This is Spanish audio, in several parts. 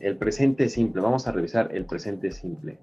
el presente simple. Vamos a revisar el presente simple.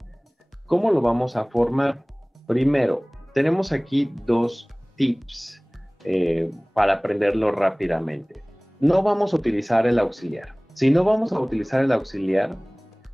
¿Cómo lo vamos a formar? Primero, tenemos aquí dos tips eh, para aprenderlo rápidamente. No vamos a utilizar el auxiliar. Si no vamos a utilizar el auxiliar,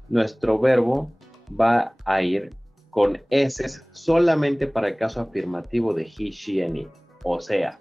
nuestro verbo va a ir con S solamente para el caso afirmativo de he, she, and it. O sea,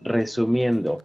resumiendo,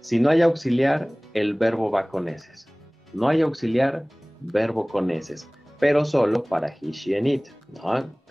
si no hay auxiliar, el verbo va con S. No hay auxiliar, verbo con S. Pero solo para he, she, and it.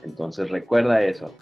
Entonces recuerda eso.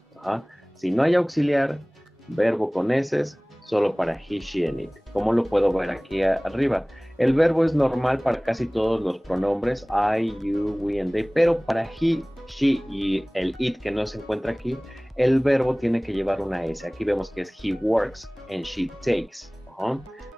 Si no hay auxiliar, verbo con S, solo para he, she, and it. ¿Cómo lo puedo ver aquí arriba? El verbo es normal para casi todos los pronombres I, you, we and they, pero para he, she y el it que no se encuentra aquí, el verbo tiene que llevar una S. Aquí vemos que es he works and she takes.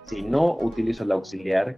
Si no utilizo el auxiliar,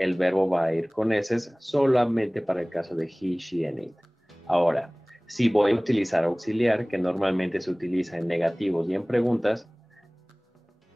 el verbo va a ir con S solamente para el caso de he, she and it. Ahora, si voy a utilizar auxiliar, que normalmente se utiliza en negativos y en preguntas,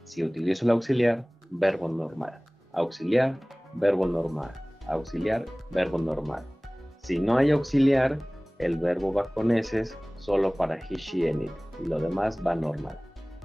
si utilizo el auxiliar, verbo normal auxiliar, verbo normal, auxiliar, verbo normal. Si no hay auxiliar, el verbo va con S solo para he, she, and it, y lo demás va normal.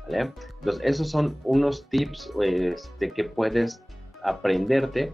¿vale? Entonces, esos son unos tips este, que puedes aprenderte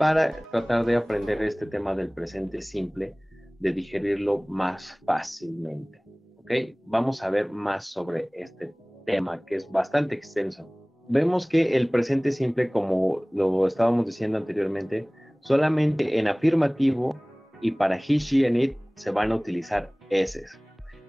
para tratar de aprender este tema del presente simple, de digerirlo más fácilmente. ¿Ok? Vamos a ver más sobre este tema que es bastante extenso vemos que el presente simple, como lo estábamos diciendo anteriormente, solamente en afirmativo y para he, she and it se van a utilizar S.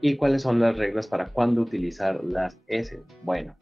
¿Y cuáles son las reglas para cuándo utilizar las S? Bueno,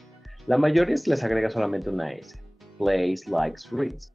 la mayoría les agrega solamente una S. Plays, likes, reads.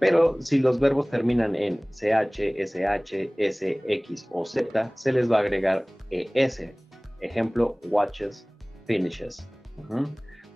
Pero si los verbos terminan en CH, SH, SX o Z, se les va a agregar ES. Ejemplo, watches, finishes.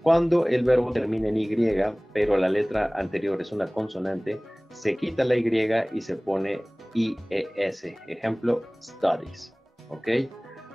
Cuando el verbo termina en Y, pero la letra anterior es una consonante, se quita la Y y se pone IES. Ejemplo, studies. ¿Ok?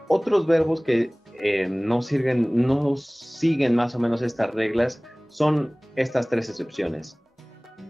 Otros verbos que eh, no, sirven, no siguen más o menos estas reglas son estas tres excepciones.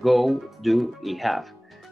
Go, do y have.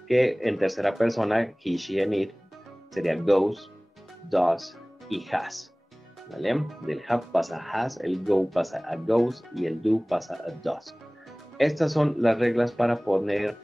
Que en tercera persona, he, she and it, sería goes, does y has. ¿vale? Del have pasa has, el go pasa a goes y el do pasa a does. Estas son las reglas para poner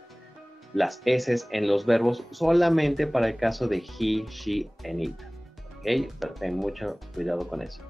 las S en los verbos solamente para el caso de he, she, and it. ¿Ok? Pero ten mucho cuidado con eso.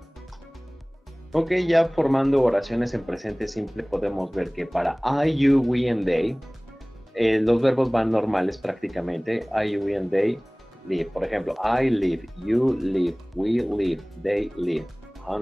Ok, ya formando oraciones en presente simple podemos ver que para I, you, we, and they, eh, los verbos van normales prácticamente. I, you, we, and they live. Por ejemplo, I live, you live, we live, they live.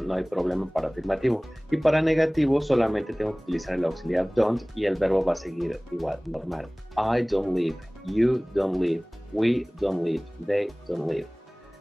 no hay problema para afirmativo. Y para negativo solamente tengo que utilizar el auxiliar don't y el verbo va a seguir igual, normal. I don't live, you don't live, we don't live, they don't live.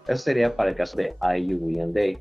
Eso sería para el caso de I, you, we and they.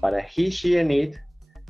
Para he, she and it,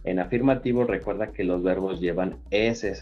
en afirmativo recuerda que los verbos llevan S.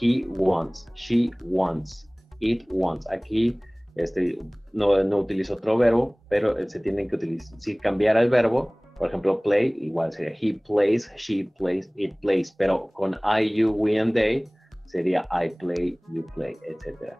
He wants, she wants, it wants. Aquí este, no, no utilizo otro verbo, pero se tienen que utilizar, si cambiara el verbo, por ejemplo, play, igual sería he plays, she plays, it plays, pero con I, you, we and they sería I play, you play, etc.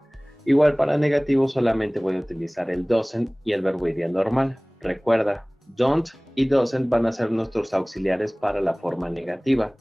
Igual para negativo solamente voy a utilizar el doesn't y el verbo iría normal. Recuerda, don't y doesn't van a ser nuestros auxiliares para la forma negativa.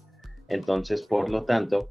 Entonces, por lo tanto,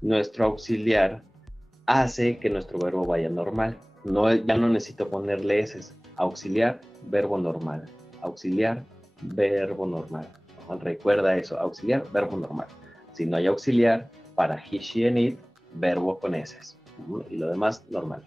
nuestro auxiliar hace que nuestro verbo vaya normal. No, ya no necesito ponerle S. Auxiliar, verbo normal. Auxiliar, verbo normal. Recuerda eso, auxiliar, verbo normal. Si no hay auxiliar, para he, she, and it, verbo con S. Y lo demás, normal.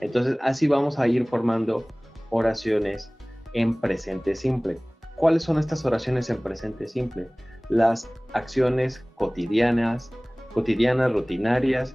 Entonces, así vamos a ir formando oraciones en presente simple. ¿Cuáles son estas oraciones en presente simple? Las acciones cotidianas, cotidianas, rutinarias,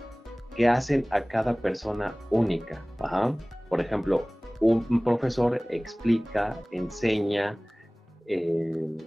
que hacen a cada persona única. Por ejemplo, un profesor explica, enseña, eh,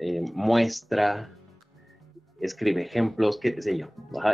eh, muestra, escribe ejemplos, qué sé yo.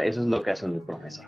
Eso es lo que hace un profesor.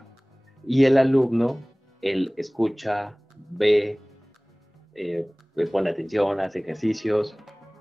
Y el alumno, él escucha, ve, eh, pone atención, hace ejercicios.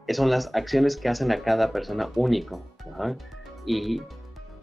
Esas son las acciones que hacen a cada persona único. Y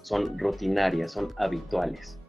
son rutinarias, son habituales.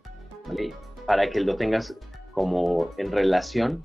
Para que lo tengas como en relación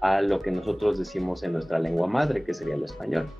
a lo que nosotros decimos en nuestra lengua madre, que sería el español.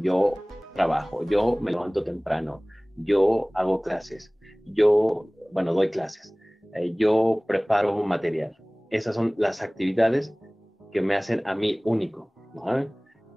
Yo trabajo, yo me levanto temprano, yo hago clases, yo, bueno, doy clases, eh, yo preparo un material. Esas son las actividades que me hacen a mí único.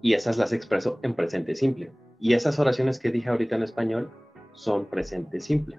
Y esas las expreso en presente simple. Y esas oraciones que dije ahorita en español son presente simple.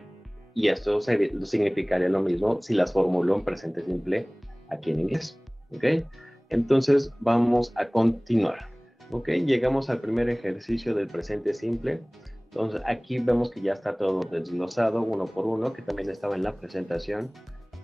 Y esto significaría lo mismo si las formulo en presente simple aquí en inglés. ¿Ok? Entonces vamos a continuar. ¿Ok? Llegamos al primer ejercicio del presente simple. Entonces aquí vemos que ya está todo desglosado uno por uno, que también estaba en la presentación.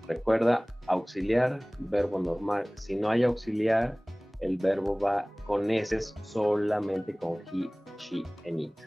Recuerda, auxiliar, verbo normal. Si no hay auxiliar, el verbo va con S solamente con he, she, and it.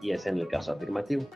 Y es en el caso afirmativo.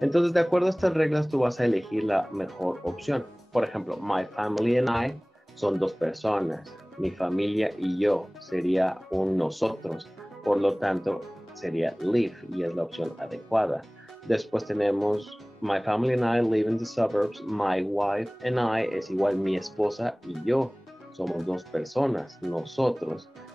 Entonces, de acuerdo a estas reglas, tú vas a elegir la mejor opción. Por ejemplo, my family and I son dos personas. Mi familia y yo sería un nosotros. Por lo tanto, sería live y es la opción adecuada. Después tenemos my family and I live in the suburbs. My wife and I es igual mi esposa y yo. Somos dos personas, nosotros.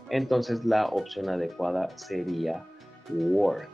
Entonces la opción adecuada sería work.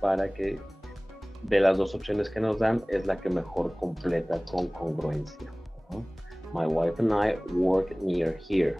Para que de las dos opciones que nos dan es la que mejor completa con congruencia. My wife and I work near here.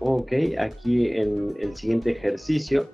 Ok, aquí en el siguiente ejercicio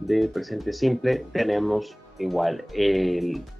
de presente simple tenemos igual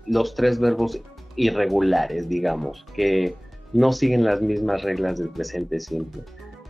los tres verbos irregulares, digamos, que no siguen las mismas reglas del presente simple.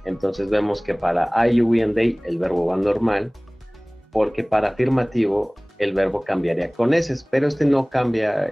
Entonces vemos que para I, you, we and they el verbo va normal, porque para afirmativo el verbo cambiaría con S, pero este no cambia,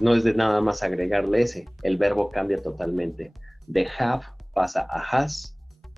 no es de nada más agregarle S, el verbo cambia totalmente. De have pasa a has,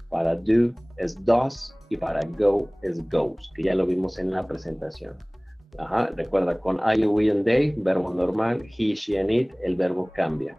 para do es does y para go es goes, que ya lo vimos en la presentación. Recuerda, con I, we and they, verbo normal, he, she and it, el verbo cambia.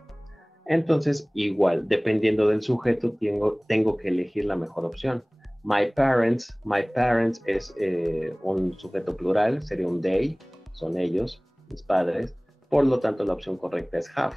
Entonces, igual, dependiendo del sujeto, tengo, tengo que elegir la mejor opción. My parents, my parents es eh, un sujeto plural, sería un they, son ellos, mis padres. Por lo tanto, la opción correcta es have.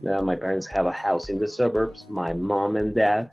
my parents have a house in the suburbs. My mom and dad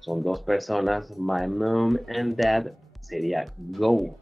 son dos personas. My mom and dad sería go.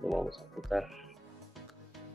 Lo vamos a apuntar.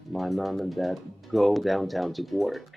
My mom and dad go downtown to work.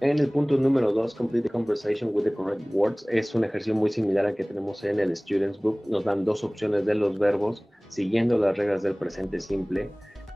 En el punto número 2, Complete the Conversation with the Correct Words, es un ejercicio muy similar al que tenemos en el Student's Book. Nos dan dos opciones de los verbos siguiendo las reglas del presente simple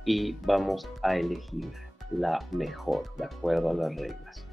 y vamos a elegir la mejor de acuerdo a las reglas.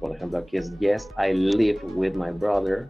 Por ejemplo, aquí es Yes, I live with my brother.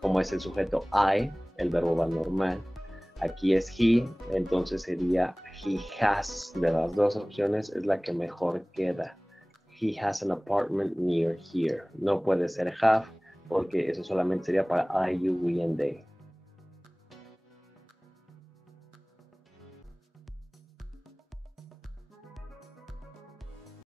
Como es el sujeto I, el verbo va normal. Aquí es he, entonces sería he has. De las dos opciones es la que mejor queda he has an apartment near here. No puede ser have porque eso solamente sería para I, you, we and they.